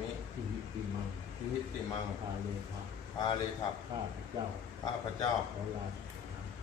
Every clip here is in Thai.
มิทิหิติมังทิหิติมังพาเลทะพาเลทับข้าพเจ้าข้าพเจ้าขอลา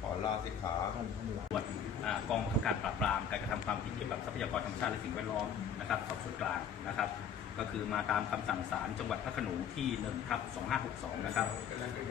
ขอลาสิกขาท่านทั้งหลายตรวจอ่ากองบังคับการปราบปรามการกระทำความผิดเกี่ยวกับทรัพยากรธรรมชาติและสิ่งแวดล้อมนะครับสอบสวนกลางนะครับ ก็คือมาตามคำสั่งศาลจังหวัดพระโขนงที่1ทับ2562 นะครับ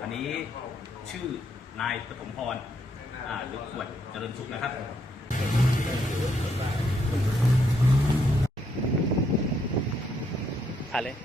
อันนี้ชื่อนายปฐมพรอ่าหรือขวดเจริญสุขนะครับาเลย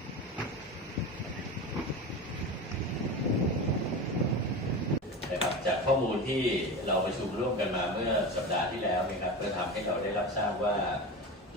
นะครับจากข้อมูลที่เราประชุมร่วมกันมาเมื่อสัปดาห์ที่แล้วนะครับก็ทำให้เราได้รับทราบว่า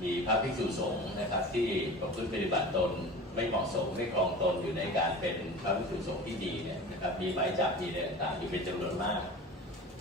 มีพระภิกษุสงฆ์นะครับที่ประพฤติปฏิบัติตนไม่เหมาะสมไม่ครองตนอยู่ในการเป็นพระภิกษุสงฆ์ที่ดีเนี่ยนะครับมีหมายจับมีอะไรต่างๆอยู่เป็นจำนวนมาก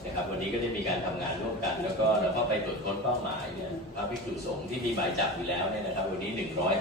นะครับวันนี้ก็ได้มีการทำงานร่วมกัน แล้วก็เราก็ไปตรวจค้นเป้าหมายเนี่ยพระภิกษุสงฆ์ที่มีหมายจับอยู่แล้วเนี่ยนะครับวันนี้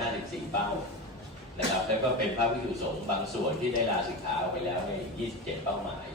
154 เป้า แล้วก็เป็นพระภิกษุสงฆ์บางส่วนที่ได้ลาสิกขาออกไปแล้วใน 27 เป้าหมาย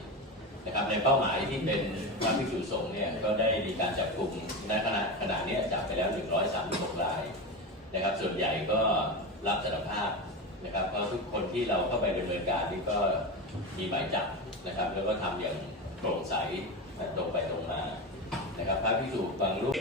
นะครับในเป้าหมายที่เป็นพระภิกษุสงฆ์เนี่ยก็ได้มีการจับกลุ่มในขณะขณะนี้จับไปแล้ว 136รายนะครับส่วนใหญ่ก็รับสารภาพนะครับเพราะทุกคนที่เราเข้าไปดำเนินการนี่ก็มีหมายจับนะครับแล้วก็ทำอย่างโปร่งใสตรงไปตรงมานะครับพระภิกษุบางรูป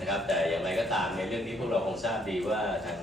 นะครับแต่อย่างไรก็ตามในเรื่องนี้พวกเราคงทราบดีว่าทาง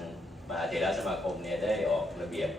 มหาเถรสมาคมเนี่ยได้ออกระเบียบ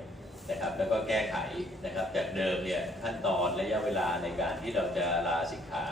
นะครับ แล้วก็แก้ไขนะครับ จากเดิมเนี่ยขั้นตอนระยะเวลาในการที่เราจะลาสิกขา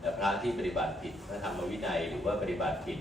และพระที่ปฏิบัติผิดพระธรรมวินัย หรือว่าปฏิบัติผิด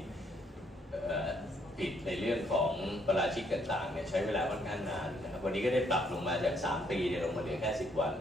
ผิดในเรื่องของประราชิกต่างๆเนี่ยใช้เวลาค่อนข้างนานนะครับ วันนี้ก็ได้ปรับลงมาจาก 3 ปีเนี่ยลงมาเหลือแค่ 10 วัน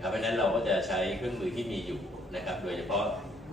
ครับเพราะนั้นเราก็จะใช้เครื่องมือที่มีอยู่นะครับ โดยเฉพาะ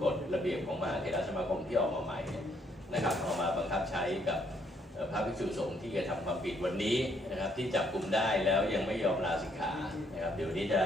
กฎระเบียบของมหาเถรสมาคมที่ออกมาใหม่เนี่ยนะครับเอามาบังคับใช้กับ พระภิกษุสงฆ์ที่กระทำความผิดวันนี้นะครับ ที่จับกลุ่มได้แล้วยังไม่ยอมลาสิกขานะครับ เดี๋ยวนี้จะ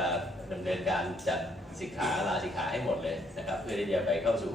ดำเนินการจัดสิกขาลาสิกขาให้หมดเลยนะครับ เพื่อที่จะไปเข้าสู่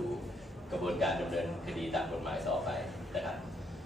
กระบวนการดำเนินคดีตามกฎหมายต่อไปนะครับ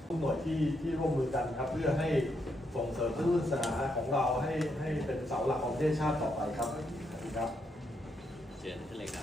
ทุกหน่วยที่ที่ร่วมมือกันครับเพื่อให้ส่งเสริมพระพุทธศาสนาของเราให้ให้เป็นเสาหลักของประเทศชาติต่อไปครับครับเชิญท่านเลขา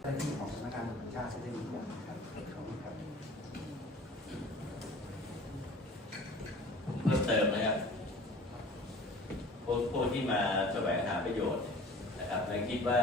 เจ้าหน้าที่ของสำนักงานตำรวจแห่งชาติจะได้รู้นะครับขอบคุณครับ เพิ่มเติมนะครับผู้ผู้ ที่มาแสวงหาประโยชน์นะครับและคิดว่า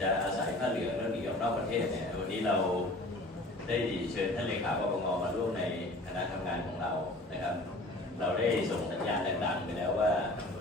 จะอาศัยผ้าเหลืองแล้วหนีออกนอกประเทศเนี่ยวันนี้เราได้เชิญท่านเลขาปปงมาร่วมในคณะทำงานของเรานะครับ เราได้ส่งสัญญาณต่างๆไปแล้วว่า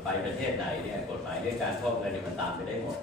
ไปประเทศไหนเนี่ยกฎหมายเรื่องการฟอกเงินเนี่ยมันตามไปได้หมด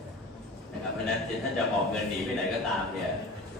นะครับเพราะฉะนั้นท่านจะหอบเงินหนีไปไหนก็ตามเนี่ย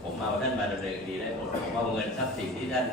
ผมเอาท่านมาดำเนินคดีได้หมดผมเอาเงินทรัพย์สินที่ท่าน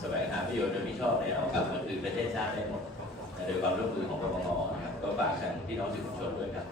แสวงหาประโยชน์โดยมิชอบเนี่ยเอากลับมาคืนประเทศชาติได้หมดโดยความร่วมมือของปปงนะครับ ก็ฝากทางพี่น้องสื่อมวลชนด้วยครับ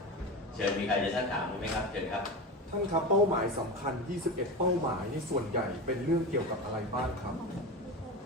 เชิญมีใครจะสักถามไหมครับ เชิญครับ ท่านครับเป้าหมายสำคัญ 21 เป้าหมายนี่ส่วนใหญ่เป็นเรื่องเกี่ยวกับอะไรบ้างครับ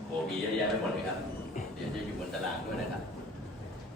โอ้มีเยอะแยะไปหมดเลยครับ เดี๋ยวจะอยู่บนตารางด้วยนะครับ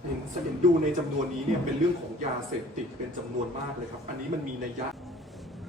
เห็นเห็นดูในจำนวนนี้เนี่ยเป็นเรื่องของยาเสพติดเป็นจำนวนมากเลยครับ อันนี้มันมีนัยยะ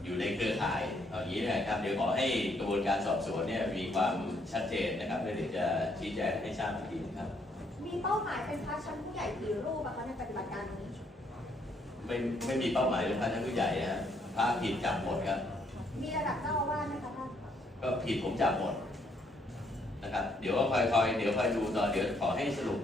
อยู่ในเครือข่ายเอาอย่างนี้นะครับ เดี๋ยวขอให้กระบวนการสอบสวนเนี่ยมีความชัดเจนนะครับแล้วเดี๋ยวจะชี้แจงให้ทราบอีกทีนะครับ มีเป้าหมายเป็นพระชั้นผู้ใหญ่กี่รูปอะคะในปฏิบัติการนี้ ไม่ไม่มีเป้าหมายเรื่องพระชั้นผู้ใหญ่นะฮะพระผิดจับหมดครับ มีระดับเจ้าอาวาสไหมคะท่านก็ผิดผมจับหมดนะครับ เดี๋ยวก็คอยคอยเดี๋ยวคอยดูตอนเดี๋ยวขอให้สรุป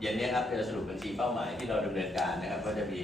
เย็นนี้ครับจะสรุปบัญชีเป้าหมายที่เราดำเนินการนะครับว่าจะมี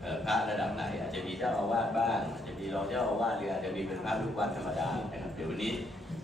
เอ่อพระระดับไหน อาจจะมีเจ้าอาวาสบ้างอาจจะมีรองเจ้าอาวาสหรืออาจจะมีเป็นพระลูกวัดธรรมดานะครับเดี๋ยววันนี้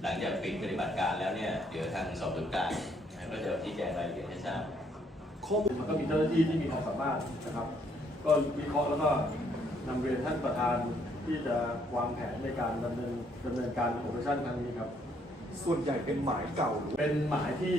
หลังจากปิดปฏิบัติการแล้วเนี่ยเดี๋ยวทางสอบสวนกลางก็จะชี้แจงรายละเอียดให้ทราบ ข้อมูลมันก็มีเจ้าหน้าที่ที่มีความสามารถนะครับ ก็วิเคราะห์แล้วก็นำเรียนท่านประธานที่จะวางแผนในการดำเนินดำเนินการโอเปอเรชั่นครั้งนี้ครับ ส่วนใหญ่เป็นหมายเก่าหรือเป็นหมายที่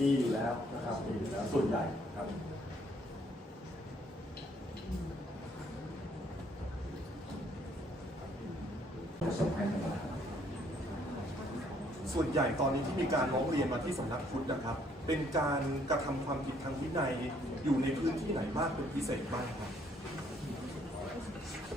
มีอยู่แล้วนะครับมีอยู่แล้วส่วนใหญ่ครับ ส่งให้ตำรวจส่วนใหญ่ตอนนี้ที่มีการร้องเรียนมาที่สำนักพุทธนะครับ เป็นการกระทำความผิดทางวินัยอยู่ในพื้นที่ไหนมากเป็นพิเศษบ้างครับ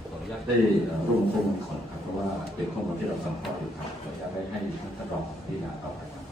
ขออนุญาตได้ร่วมข้อมูลก่อนครับเพราะว่าเป็นข้อมูลที่เราสังเคราะห์อยู่ครับขออนุญาตได้ให้ท่านรองพิจารณาต่อไปครับ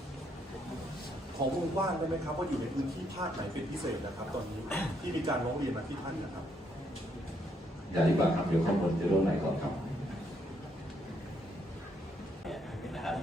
ขอวงกว้างได้ไหมครับว่าอยู่ในพื้นที่ภาคไหนเป็นพิเศษนะครับ ตอนนี้ที่มีการร้องเรียนมาที่ท่านนะครับอย่าดีกว่าครับเดี๋ยวข้อมูลจะเรื่องไหนก่อนครับเนี่ยนะครับ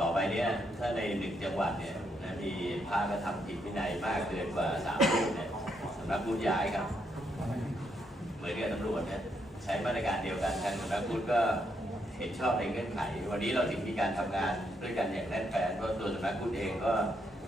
ต่อไปเนี่ยถ้าในหนึ่งจังหวัดเนี่ย นะมีพระกระทำผิดวินัยมากเกินกว่าสามรูปเนี่ยสำนักพุทธย้ายครับ เหมือนกับตำรวจเนี่ยใช้มาตรการเดียวกันทางสำนักพุทธก็เห็นชอบในเงื่อนไข วันนี้เราถึงมีการทำงานด้วยกันอย่างแน่นแฟ้นเพราะตัวสำนักพุทธเองก็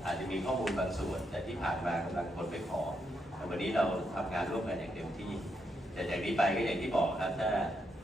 อาจจะมีข้อมูลบางส่วน แต่ที่ผ่านมากำลังคนไปขอแต่วันนี้เราทำงานร่วมกันอย่างเต็มที่ แต่จากนี้ไปก็อย่างที่บอกครับถ้า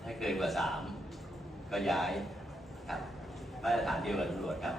ถ้าเกินกว่าสามก็ย้ายครับมาตรฐานเดียวกับตำรวจครับ